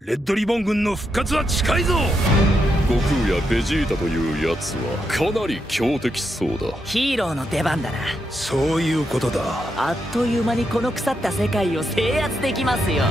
レッドリボン軍の復活は近いぞ。悟空やベジータというやつはかなり強敵そうだ。ヒーローの出番だな。そういうことだ。あっという間にこの腐った世界を制圧できますよ。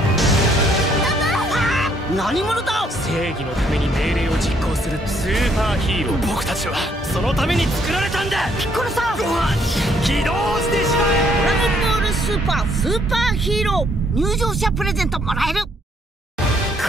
何者だ！正義のために命令を実行するスーパーヒーロー。僕たちはそのために作られたんだ！ピッコロさん！起動してしまえ！ドラゴンボールスーパースーパーヒーロー。入場者プレゼントもらえる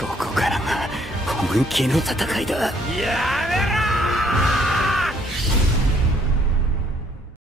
ここからが本気の戦いだ。やめろ